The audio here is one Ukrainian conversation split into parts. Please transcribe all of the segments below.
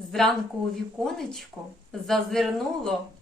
Зранку у віконечко зазирнуло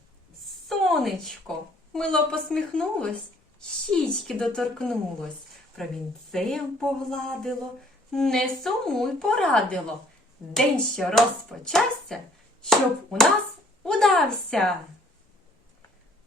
сонечко. Мило посміхнулось, щічки доторкнулось, промінцем погладило, не сумуй порадило. День, що розпочався, щоб у нас удався.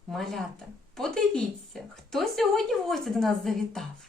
Малята, подивіться, хто сьогодні в гості до нас завітав.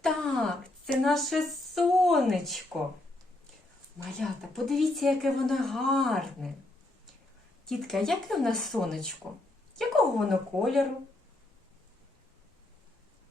Так, це наше сонечко. Малята, подивіться, яке воно гарне. Тітка, яке в нас сонечко? Якого воно кольору?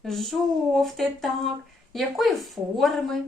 Жовте, так. Якої форми?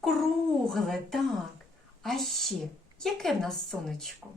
Кругле, так. А ще, яке в нас сонечко?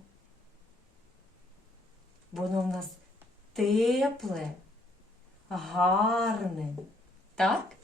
Воно в нас тепле, гарне, так?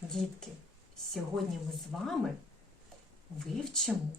Дітки, сьогодні ми з вами вивчимо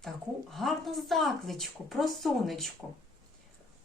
таку гарну закличку про сонечко.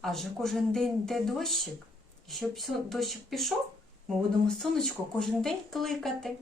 Адже кожен день йде дощик, і щоб дощик пішов, ми будемо сонечко кожен день кликати.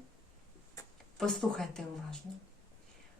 Послухайте уважно.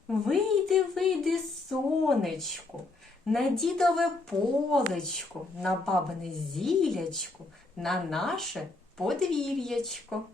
Вийди, вийди, сонечко, на дідове полечко, на бабине зілячко, на наше подвір'ячко.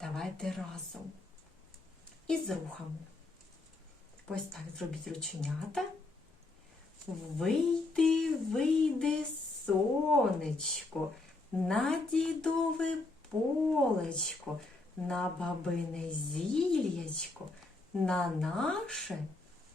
Давайте разом. І з рухами. Ось так зробіть рученята. Вийди, вийди, сонечко, на дідове полечко, на бабине зілячко, на наше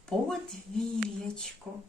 подвір'ячко.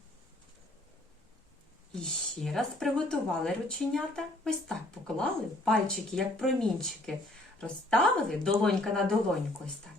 І ще раз приготували рученята. Ось так поклали пальчики, як промінчики. Розставили долонька на долоньку. Ось так.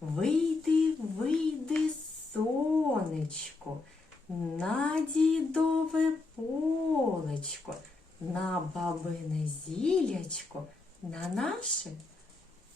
Вийди, вийди, сонечко, на дідове полечко, на бабине зілячко, на наше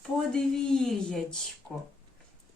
подвір'ячко.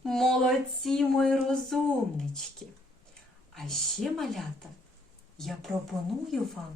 Молодці мої розумнички. А ще, малята, я пропоную вам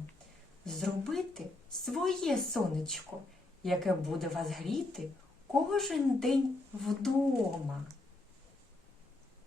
зробити своє сонечко, яке буде вас гріти кожен день вдома.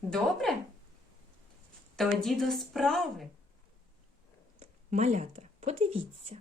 Добре? Тоді до справи. Малята, подивіться,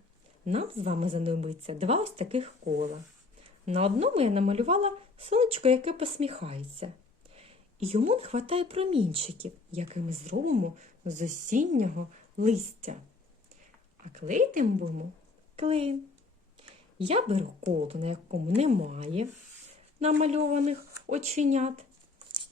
нам з вами знадобиться два ось таких кола. На одному я намалювала сонечко, яке посміхається. І йому не вистачає промінчиків, які ми зробимо з осіннього листя. А клеїти будемо клеєм. Я беру коло, на якому немає намальованих оченят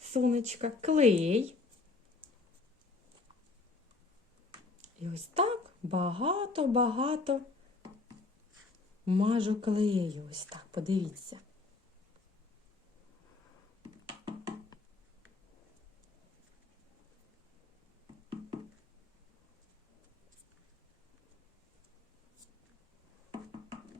сонечка, клей. І ось так багато-багато мажу клею. Ось так, подивіться.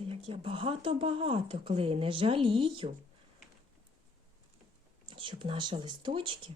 Подивіться, як я багато-багато клею, не жалію, щоб наші листочки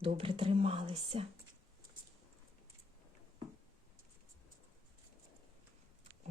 добре трималися.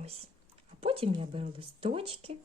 Ось. А потім я беру листочки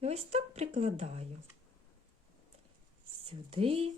і ось так прикладаю. Сюди,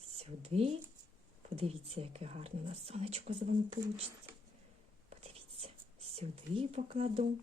сюди. Подивіться, яке гарне у нас сонечко з вами вийде. Сюди покладу,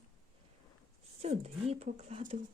сюди покладу.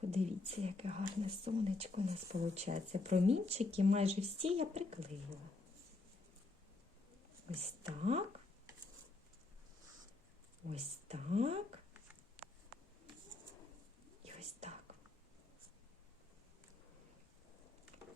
Подивіться, яке гарне сонечко у нас виходить. Промінчики майже всі я приклеїла. Ось так. Ось так. І ось так.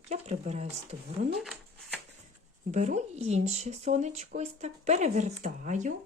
Я прибираю сторону, беру інше сонечко, ось так, перевертаю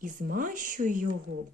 і змащую його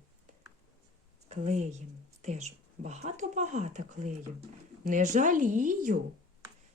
клеєм. Теж багато-багато клею. Не жалію,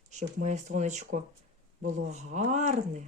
щоб моє сонечко було гарне.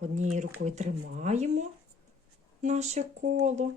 Однією рукою тримаємо наше коло.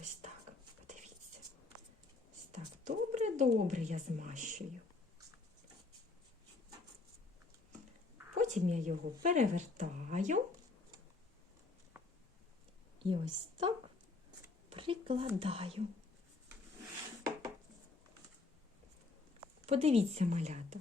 Ось так, так добре-добре я змащую. Потім я його перевертаю. І ось так прикладаю. Подивіться, малята,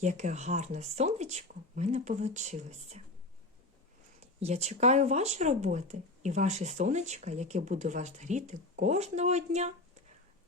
яке гарне сонечко в мене вийшло. Я чекаю ваші роботи і ваше сонечка, яке буду вас гріти кожного дня.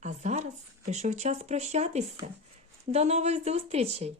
А зараз прийшов час прощатися. До нових зустрічей!